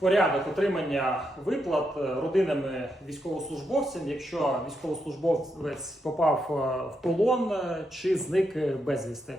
порядок отримання виплат е, родинами військовослужбовцям, якщо військовослужбовець попав е, в полон е, чи зник безвісти.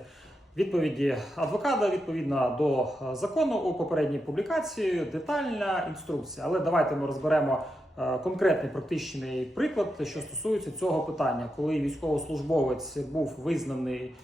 Відповіді адвоката відповідно до закону у попередній публікації, детальна інструкція. Але давайте ми розберемо конкретний практичний приклад, що стосується цього питання, коли військовослужбовець був визнаний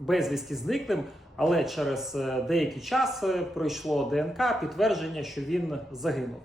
безвісті зниклим, але через е, деякий час е, пройшло ДНК підтвердження, що він загинув.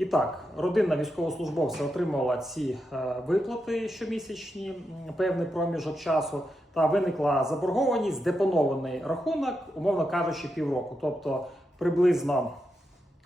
І так, родина військовослужбовця отримала ці е, виплати щомісячні, певний проміжок часу, та виникла заборгованість, депонований рахунок, умовно кажучи, півроку. Тобто приблизно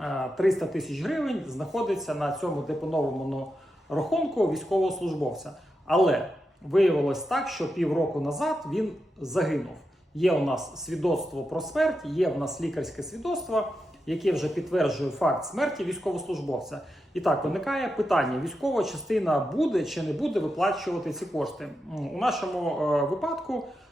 е, 300 тисяч гривень знаходиться на цьому депонованому рахунку військовослужбовця. Але виявилось так, що півроку назад він загинув. Є у нас свідоцтво про смерть, є в нас лікарське свідоцтво, яке вже підтверджує факт смерті військовослужбовця. І так виникає питання: військова частина буде чи не буде виплачувати ці кошти? У нашому е, випадку е,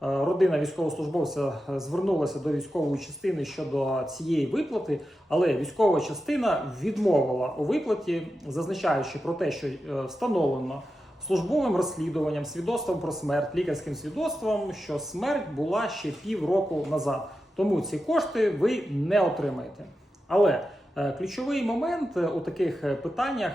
родина військовослужбовця е, звернулася до військової частини щодо цієї виплати, але військова частина відмовила у виплаті, зазначаючи про те, що встановлено службовим розслідуванням, свідоцтвом про смерть, лікарським свідоцтвом, що смерть була ще півроку назад. Тому ці кошти ви не отримаєте. Але е, ключовий момент е, у таких е, питаннях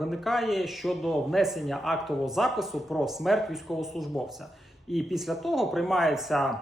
виникає щодо внесення актового запису про смерть військовослужбовця. І після того приймається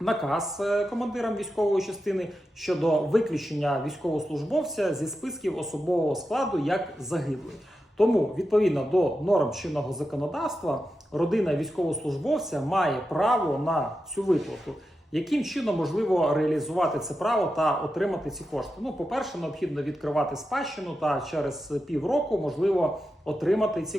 наказ командирам військової частини щодо виключення військовослужбовця зі списків особового складу як загиблий. Тому, відповідно до норм чинного законодавства, родина військовослужбовця має право на цю виплату. Яким чином можливо реалізувати це право та отримати ці кошти? Ну, по-перше, необхідно відкривати спадщину та через півроку можливо отримати ці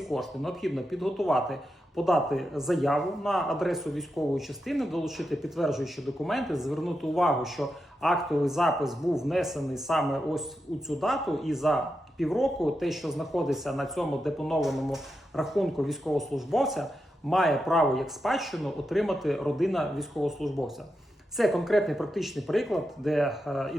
кошти. Необхідно підготувати, подати заяву на адресу військової частини, долучити підтверджуючі документи, звернути увагу, що актовий запис був внесений саме ось у цю дату, і за півроку те, що знаходиться на цьому депонованому рахунку військовослужбовця, має право як спадщину отримати родина військовослужбовця. Це конкретний практичний приклад, де е, і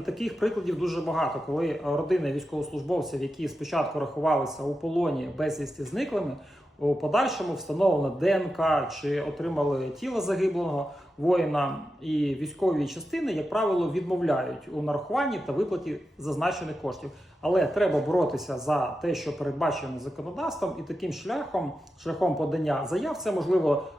таких прикладів дуже багато, коли родини військовослужбовців, які спочатку рахувалися у полоні безвісті зниклими, у подальшому встановлено ДНК чи отримали тіло загиблого воїна, і військові частини, як правило, відмовляють у нарахуванні та виплаті зазначених коштів. Але треба боротися за те, що передбачено законодавством, і таким шляхом, шляхом подання заяв, це можливо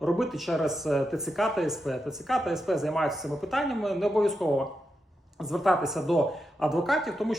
робити через е, ТЦК та СП. ТЦК та СП займаються цими питаннями. Не обов'язково звертатися до адвокатів, тому що